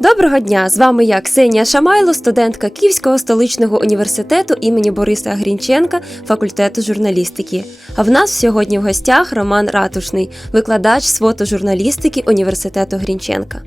Доброго дня! З вами я Ксенія Шамайло, студентка Київського столичного університету імені Бориса Грінченка факультету журналістики. А в нас сьогодні в гостях Роман Ратушний, викладач з фотожурналістики університету Грінченка.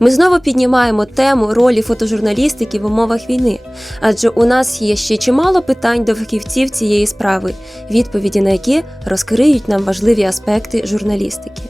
Ми знову піднімаємо тему ролі фотожурналістики в умовах війни, адже у нас є ще чимало питань до фахівців цієї справи, відповіді на які розкриють нам важливі аспекти журналістики.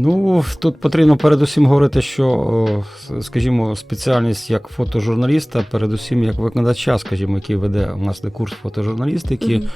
Ну, тут потрібно передусім говорити, що, скажімо, спеціальність як фотожурналіста, передусім як викладача, скажімо, який веде у нас де курс фотожурналістики. Мгм.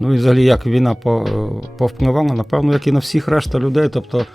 Ну і взагалі, як війна по- повпливала, напевно, як і на всіх решта людей. Тобто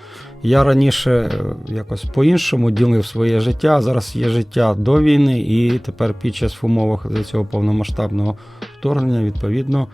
я раніше е, якось по-іншому ділив своє життя. Зараз є життя до війни, і тепер під час в умовах цього повномасштабного вторгнення, відповідно,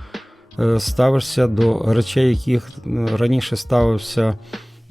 е, ставишся до речей, яких е, раніше ставився,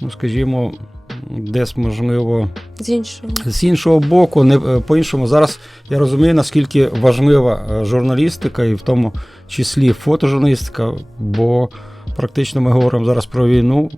ну скажімо, десь можливо. З іншого. З іншого боку, не е, по-іншому, зараз я розумію, наскільки важлива е, журналістика, і в тому числі фотожурналістика, бо практично ми говоримо зараз про війну,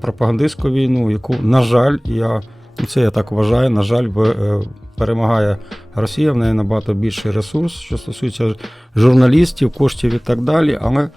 пропагандистську війну, яку, на жаль, я ну, це я так вважаю, на жаль, е, перемагає Росія, в неї набагато більший ресурс, що стосується журналістів, коштів і так далі. Але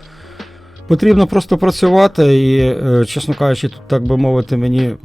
потрібно просто працювати і, е, чесно кажучи, тут, так би мовити, мені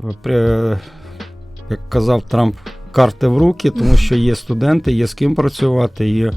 як казав Трамп, карти в руки, тому що є студенти, є з ким працювати, є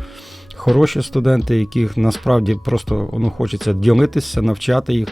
хороші студенти, яких насправді просто ну, хочеться ділитися, навчати їх.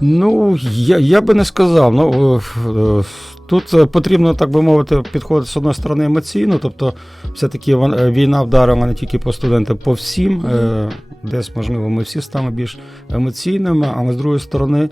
Ну, я, я би не сказав. Ну, е, е, тут е, потрібно, так би мовити, підходити з одної сторони емоційно, тобто, все-таки е, війна вдарила не тільки по студентам, по всім. Е, Десь, можливо, ми всі станемо більш емоційними, але з другої сторони,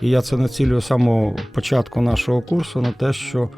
і я це націлюю з самого початку нашого курсу на те, що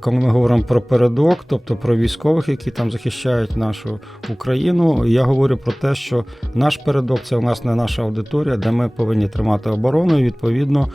коли ми говоримо про передок, тобто про військових, які там захищають нашу Україну, я говорю про те, що наш передок це у нас не наша аудиторія, де ми повинні тримати оборону, і відповідно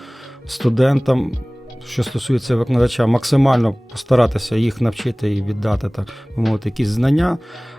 студентам. Що стосується викладача, максимально постаратися їх навчити і віддати так мовити, якісь знання.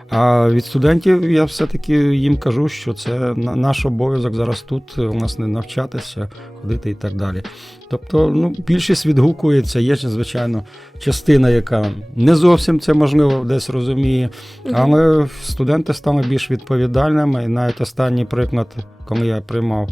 А від студентів я все-таки їм кажу, що це наш обов'язок зараз тут у нас не навчатися, ходити і так далі. Тобто, ну, більшість відгукується, є, звичайно, частина, яка не зовсім це можливо десь розуміє, але студенти стали більш відповідальними. І навіть останній приклад, коли я приймав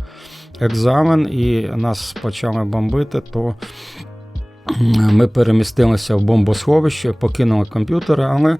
екзамен і нас почали бомбити, то ми перемістилися в бомбосховище, покинули комп'ютери, але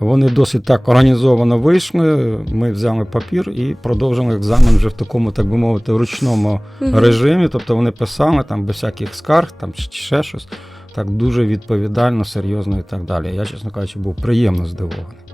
вони досить так організовано вийшли. Ми взяли папір і продовжили екзамен вже в такому, так би мовити, ручному режимі. Тобто вони писали там без всяких скарг, там чи ще щось. Так дуже відповідально, серйозно і так далі. Я, чесно кажучи, був приємно здивований.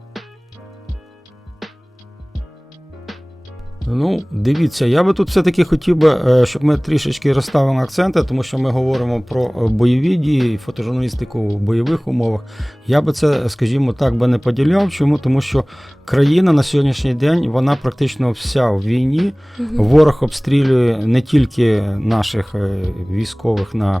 Ну, дивіться, я би тут все-таки хотів би, е, щоб ми трішечки розставили акценти, тому що ми говоримо про е, бойові дії, фотожурналістику в бойових умовах. Я би це, скажімо так, би не поділяв. Чому? Тому що країна на сьогоднішній день вона практично вся в війні. Ворог обстрілює не тільки наших е, військових на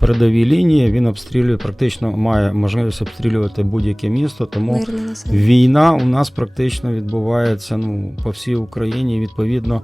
передовій лінії, він обстрілює практично має можливість обстрілювати будь-яке місто. Тому Війна у нас практично відбувається ну, по всій Україні. і, Відповідно,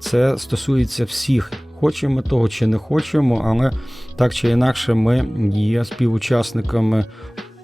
це стосується всіх. Хочемо ми того чи не хочемо, але так чи інакше ми є співучасниками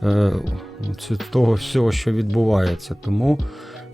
е, того всього, що відбувається. Тому,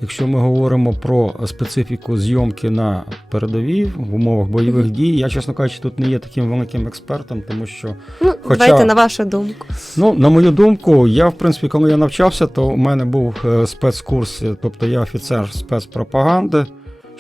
якщо ми говоримо про специфіку зйомки на передовій в умовах бойових дій, я, чесно кажучи, тут не є таким великим експертом, тому що Ну, Хоча- давайте на вашу думку. Ну, на мою думку, я, в принципі, коли я навчався, то у мене був е, спецкурс, е, тобто я офіцер спецпропаганди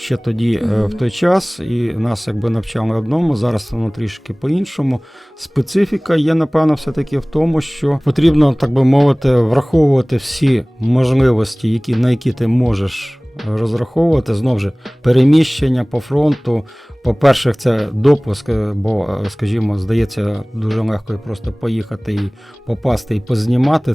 ще тоді Мгм. в той час, і нас якби навчали одному, зараз воно трішки по-іншому. Специфіка є, напевно, все-таки в тому, що потрібно, так би мовити, враховувати всі можливості, які, на які ти можеш розраховувати. Знову ж переміщення по фронту. По-перше, це допуск, е, бо, е, скажімо, здається, дуже легко і просто поїхати і попасти і познімати.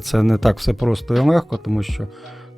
Це не так все просто і легко, тому що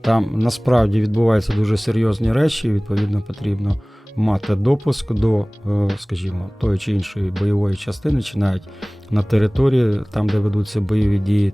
там насправді відбуваються дуже серйозні речі. і, Відповідно, потрібно мати допуск до, е, скажімо, тої чи іншої бойової частини, чи навіть на території, там, де ведуться бойові дії.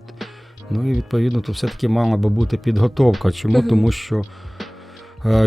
Ну і відповідно то все-таки мала би бути підготовка. Чому? Тому що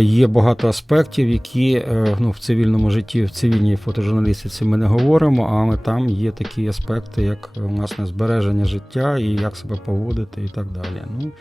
є багато аспектів, які е, ну, в цивільному житті, в цивільній фотожурналістиці ми не говоримо, але там є такі аспекти, як е, власне збереження життя і як себе поводити і так далі. Ну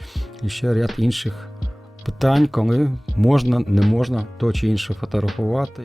і ще ряд інших питань, коли можна, не можна то чи інше фотографувати.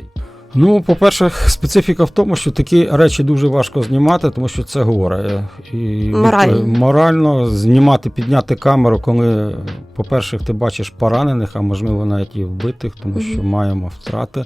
Ну, по-перше, специфіка в тому, що такі речі дуже важко знімати, тому що це горе. І Морально. морально знімати, підняти камеру, коли, по-перше, ти бачиш поранених, а можливо навіть і вбитих, тому Мгм. що маємо втрати.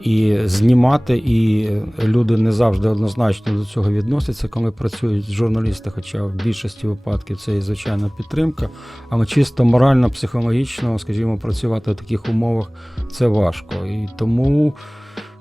І знімати, і люди не завжди однозначно до цього відносяться, коли працюють журналісти, хоча в більшості випадків це і звичайна підтримка. Але чисто морально, психологічно, скажімо, працювати в таких умовах це важко. І тому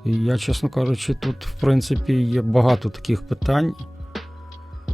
я, чесно кажучи, тут в принципі є багато таких питань.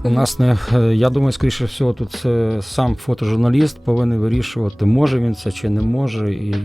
У нас не е, я думаю, скоріше всього, тут це сам фотожурналіст повинен вирішувати, може він це чи не може. І...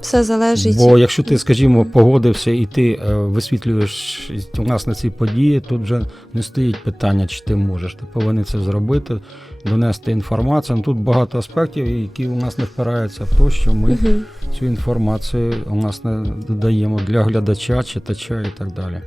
Все залежить. Бо якщо ти, скажімо, погодився і ти е, висвітлюєш власне ці події, тут вже не стоїть питання, чи ти можеш. Ти повинен це зробити, донести інформацію. Тут багато аспектів, які у нас не впираються в те, що ми Мгм. цю інформацію власне додаємо для глядача, читача і так далі.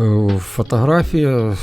Е, Фотографія,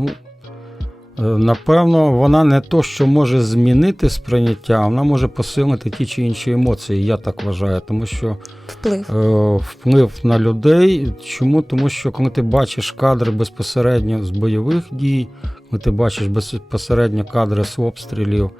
ну, е, напевно, вона не то, що може змінити сприйняття, вона може посилити ті чи інші емоції, я так вважаю, тому що Вплив. е, вплив на людей. Чому? Тому що коли ти бачиш кадри безпосередньо з бойових дій, коли ти бачиш безпосередньо кадри з обстрілів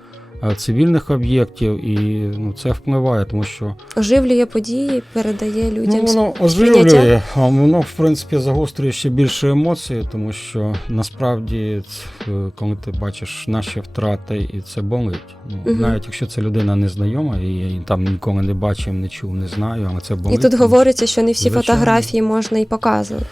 цивільних об'єктів, і ну, це впливає, тому що Оживлює події, передає людям. ну, воно оживлює, а воно в принципі загострює ще більше емоцій, тому що насправді, е, коли ти бачиш наші втрати, і це болить. Ну, Мгм. Навіть якщо це людина незнайома, і я її там ніколи не бачив, не чув, не знаю, але це І тут говориться, що не всі Звичайно. фотографії можна і показувати.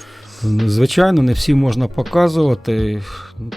Ну, Звичайно, не всі можна показувати.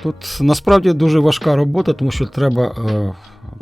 Тут насправді дуже важка робота, тому що треба, е,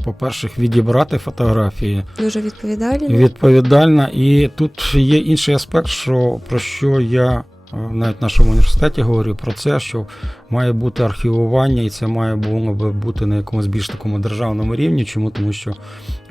по-перше, відібрати фотографії Дуже відповідально. відповідально. І тут є інший аспект, що, про що я е, навіть в нашому університеті говорю про це, що має бути архівування, і це має було би бути на якомусь більш такому державному рівні. Чому? Тому що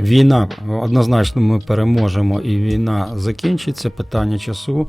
війна однозначно ми переможемо, і війна закінчиться, питання часу.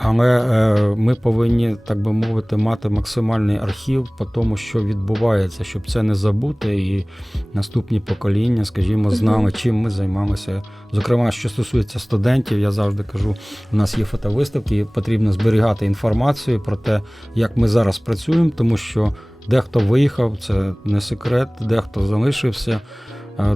Але е, ми повинні, так би мовити, мати максимальний архів по тому, що відбувається, щоб це не забути, і наступні покоління, скажімо, знали, чим ми займалися. Зокрема, що стосується студентів, я завжди кажу, у нас є фотовиставки, і потрібно зберігати інформацію про те, як ми зараз працюємо, тому що дехто виїхав, це не секрет, дехто залишився,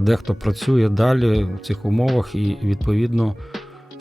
дехто працює далі в цих умовах, і відповідно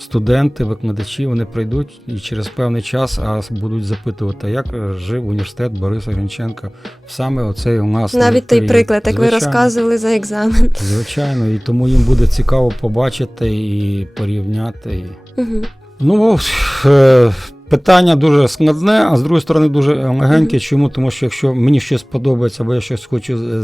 студенти, викладачі вони прийдуть і через певний час а будуть запитувати, як жив університет Бориса Гринченка. Саме оцей у нас Навіть той приклад, як ви розказували за екзамен. Звичайно, і тому їм буде цікаво побачити і порівняти. Угу. Ну, е, питання дуже складне, а з другої сторони дуже легеньке. Чому? Тому що якщо мені щось подобається, або я щось хочу е,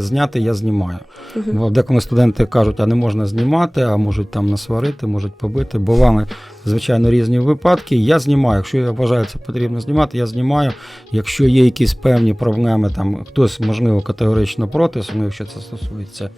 зняти, я знімаю. Бо деколи студенти кажуть, а не можна знімати, а можуть там насварити, можуть побити. Бували, звичайно, різні випадки. Я знімаю. Якщо я вважаю, це потрібно знімати, я знімаю. Якщо є якісь певні проблеми, там хтось, можливо, категорично проти, особливо якщо це стосується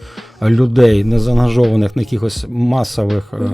людей, не заангажованих на якихось масових е,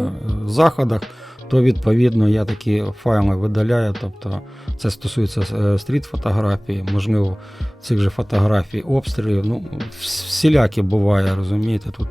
заходах. То відповідно я такі файли видаляю. Тобто це стосується е, стріт-фотографії, можливо, цих же фотографій, обстрілів. Ну, вс- всілякі буває, розумієте, тут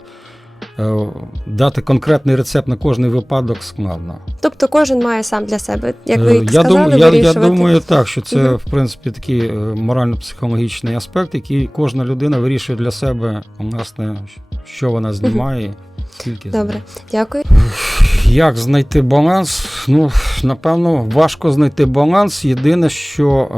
е, дати конкретний рецепт на кожний випадок складно. Тобто кожен має сам для себе, як Е, ви я, сказали, думаю, я, я думаю, так, що це, Мгм. в принципі, такий е, морально-психологічний аспект, який кожна людина вирішує для себе, власне, що вона знімає, скільки Добре, знімає. дякую. Як знайти баланс? Ну, напевно, важко знайти баланс. Єдине, що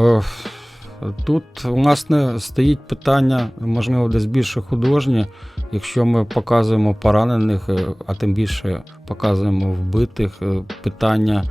е, тут, власне, стоїть питання, можливо, десь більше художнє. Якщо ми показуємо поранених, е, а тим більше показуємо вбитих, е, питання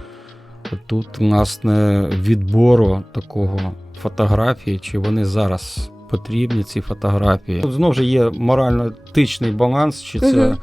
тут, власне, відбору такого фотографії, чи вони зараз потрібні, ці фотографії. Тут знову ж є морально-етичний баланс, чи це,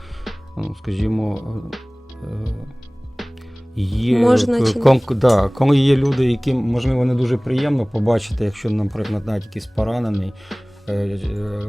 ну, скажімо, е, Є Можна к- чи да, коли є люди, яким можливо не дуже приємно побачити, якщо, наприклад, навіть якийсь поранений, е, е,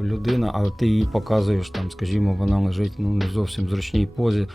людина, а ти її показуєш, там, скажімо, вона лежить ну, не зовсім зручній позі.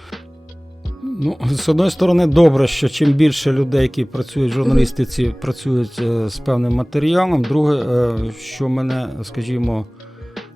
Ну, з одної сторони, добре, що чим більше людей, які працюють в журналістиці, працюють е, з певним матеріалом. Друге, е, що мене, скажімо,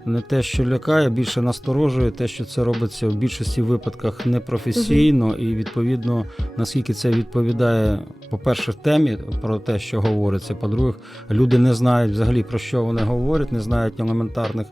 не те, що лякає, більше насторожує, те, що це робиться в більшості випадках непрофесійно, і відповідно, наскільки це відповідає, по-перше, темі про те, що говориться. По-друге, люди не знають взагалі про що вони говорять, не знають елементарних,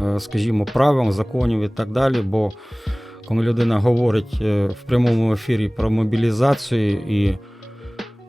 е, скажімо, правил, законів і так далі. Бо коли людина говорить е, в прямому ефірі про мобілізацію і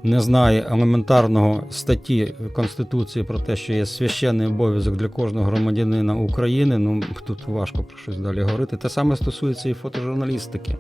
не знає елементарного статті Конституції про те, що є священний обов'язок для кожного громадянина України, ну тут важко про щось далі говорити. Те саме стосується і фотожурналістики.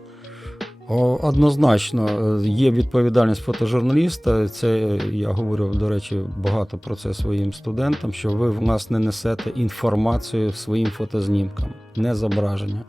Однозначно е, є відповідальність фотожурналіста. Це е, я говорю, до речі, багато про це своїм студентам, що ви власне несете інформацію своїм фотознімкам, не зображення.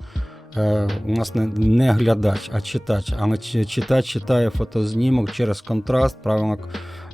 Е, власне, не глядач, а читач. Але чи- читач читає фотознімок через контраст, правильно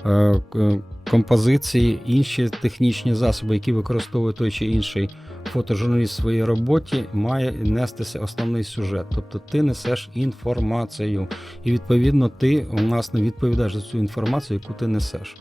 е, композиції, інші технічні засоби, які використовує той чи інший фотожурналіст в своїй роботі, має нестися основний сюжет. Тобто ти несеш інформацію, і відповідно ти власне відповідаєш за цю інформацію, яку ти несеш.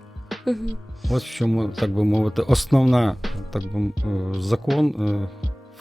Ось в чому, так би мовити, основна так би, е, закон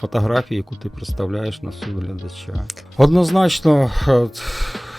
фотографії, яку ти представляєш на суд глядача. Однозначно, е,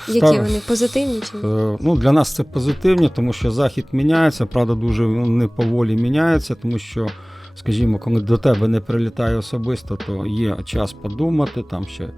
Які вони позитивні чи? Е, Ну, для нас це позитивні, тому що захід міняється, правда, дуже не поволі міняється, тому що, скажімо, коли до тебе не прилітає особисто, то є час подумати, там ще е,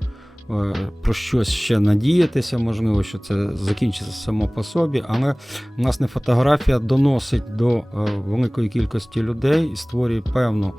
про щось ще надіятися, можливо, що це закінчиться само по собі, але власне фотографія доносить до е, великої кількості людей і створює певну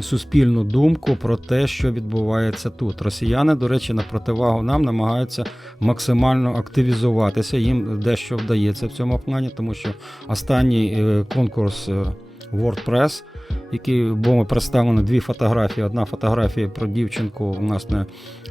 суспільну думку про те, що відбувається тут. Росіяни, до речі, на противагу нам намагаються максимально активізуватися. Їм дещо вдається в цьому плані, тому що останній е, конкурс е, WordPress, який був представлено дві фотографії. Одна фотографія про дівчинку власне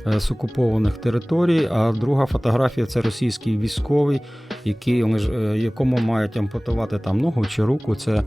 е, з окупованих територій, а друга фотографія це російський військовий, який, е, якому мають ампутувати там ногу чи руку. Це.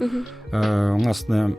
Е, власне,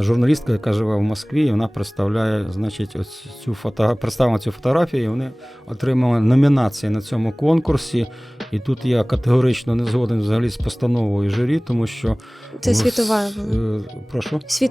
журналістка, яка живе в Москві, і вона представляє, значить, ось цю фото... представила цю фотографію, і вони отримали номінації на цьому конкурсі. І тут я категорично не згоден взагалі з постановою журі, тому що Це світова прошу. світова.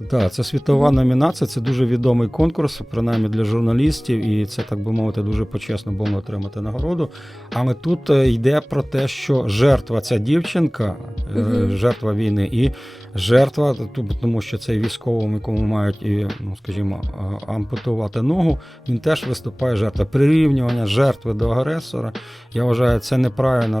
Е, Так, це світова номінація, це дуже відомий конкурс, принаймні для журналістів, і це, так би мовити, дуже почесно було отримати нагороду. Але тут е, йде про те, що жертва ця дівчинка, е, жертва війни, і жертва, тому що цей військовий, якому мають, і, ну, скажімо, ампутувати ногу, він теж виступає жертва. Прирівнювання жертви до агресора. Я вважаю, це неправильна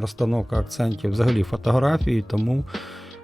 розстановка акцентів взагалі фотографії, тому.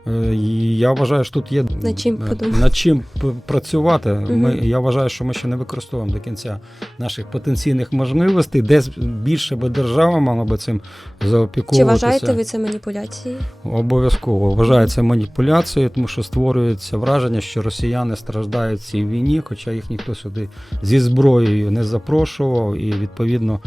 Е, і Я вважаю, що тут є Над чим е, подумати. над чим працювати. Ми, я вважаю, що ми ще не використовуємо до кінця наших потенційних можливостей, де більше би держава мала би цим Чи заопікуватися. вважаєте ви це маніпуляцією? Обов'язково вважаю це маніпуляцією, тому що створюється враження, що росіяни страждають в цій війні, хоча їх ніхто сюди зі зброєю не запрошував, і відповідно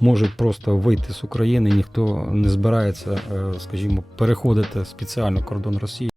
можуть просто вийти з України. Ніхто не збирається, е, скажімо, переходити спеціально кордон Росії.